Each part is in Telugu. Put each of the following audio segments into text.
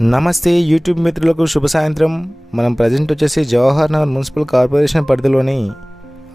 నమస్తే యూట్యూబ్ మిత్రులకు శుభ సాయంత్రం. మనం ప్రజెంట్ వచ్చేసి జవహర్ నగర్ మున్సిపల్ కార్పొరేషన్ పరిధిలోని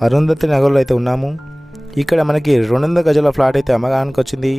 అరుంధతి నగర్లో అయితే ఉన్నాము. ఇక్కడ మనకి రెండు వందల గజాల ఫ్లాట్ అయితే అమ్మకానికి వచ్చింది.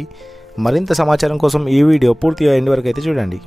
మరింత సమాచారం కోసం ఈ వీడియో పూర్తిగా ఎండ్ వరకు అయితే చూడండి.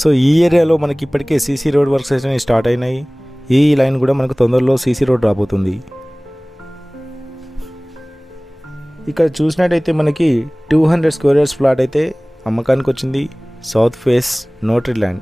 సో ఈ ఏరియాలో మనకి ఇప్పటికే సీసీ రోడ్ వర్క్స్ అయితే స్టార్ట్ అయినాయి. ఈ లైన్ కూడా మనకు తొందరలో సీసీ రోడ్ రాబోతుంది ఇక్కడ చూసినట్టయితే మనకి two hundred square yards flat అయితే అమ్మకానికి వచ్చింది. సౌత్ ఫేస్ నోట్రీ ల్యాండ్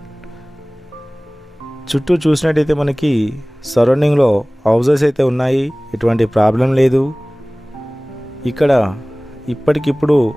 చుట్టూ చూసినట్టయితే మనకి సరౌండింగ్లో హౌజెస్ అయితే ఉన్నాయి. ఎటువంటి ప్రాబ్లం లేదు. ఇక్కడ ఇప్పటికిప్పుడు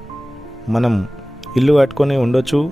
మనం ఇల్లు కట్టుకొని ఉండొచ్చు.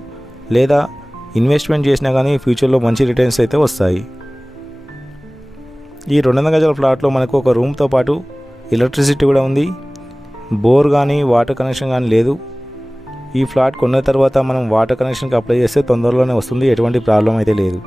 లేదా ఇన్వెస్ట్మెంట్ చేసినా కానీ ఫ్యూచర్లో మంచి రిటర్న్స్ అయితే వస్తాయి. ఈ రెండు వందల గజాల ఫ్లాట్లో మనకు ఒక రూమ్తో పాటు ఎలక్ట్రిసిటీ కూడా ఉంది. బోర్ కానీ వాటర్ కనెక్షన్ కానీ లేదు. ఈ ఫ్లాట్ కొన్న తర్వాత మనం వాటర్ కనెక్షన్కి అప్లై చేస్తే తొందరలోనే వస్తుంది ఎటువంటి ప్రాబ్లం అయితే లేదు.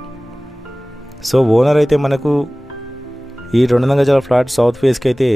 సో ఓనర్ అయితే మనకు ఈ రెండు వందల గజాల ఫ్లాట్ సౌత్ ఫేస్కి అయితే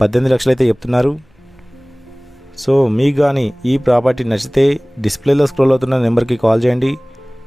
పద్దెనిమిది లక్షలు అయితే చెప్తున్నారు. సో మీకు కానీ ఈ ప్రాపర్టీ నచ్చితే డిస్ప్లేలో స్క్రోల్ అవుతున్న నెంబర్కి కాల్ చేయండి.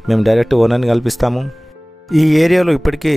మేము డైరెక్ట్ ఓనర్ని కల్పిస్తాము. ఈ ఏరియాలో ఇప్పటికే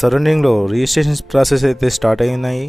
సరౌండింగ్లో రిజిస్ట్రేషన్ ప్రాసెస్ అయితే స్టార్ట్ అయి ఉన్నాయి.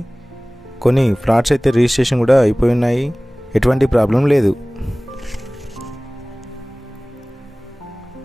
కొన్ని ఫ్లాట్స్ అయితే రిజిస్ట్రేషన్ కూడా అయిపోయి ఉన్నాయి. ఎటువంటి ప్రాబ్లం లేదు.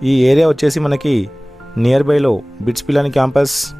ఈ ఏరియా వచ్చేసి మనకి నియర్ బైలో బిట్స్ పిల్లని క్యాంపస్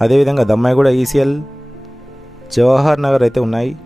అదేవిధంగా దమ్మాయిగూడ ఈసీఎల్ జవహర్ నగర్ అయితే ఉన్నాయి.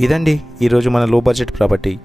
ఇదండి ఈరోజు మన లో బడ్జెట్ ప్రాపర్టీ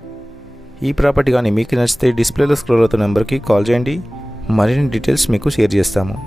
ఈ ప్రాపర్టీ కానీ మీకు నచ్చితే డిస్ప్లేలో స్క్రోల్ అవుతున్న నెంబర్కి కాల్ చేయండి. మరిన్ని డీటెయిల్స్ మీకు షేర్ చేస్తాము.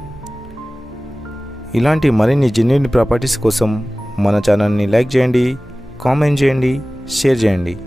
ఇలాంటి మరిన్ని జెన్యున్ ప్రాపర్టీస్ కోసం మన ఛానల్ని లైక్ చేయండి కామెంట్ చేయండి షేర్ చేయండి.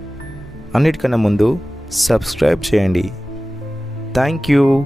అన్నిటికన్నా ముందు సబ్స్క్రైబ్ చేయండి. Thank you.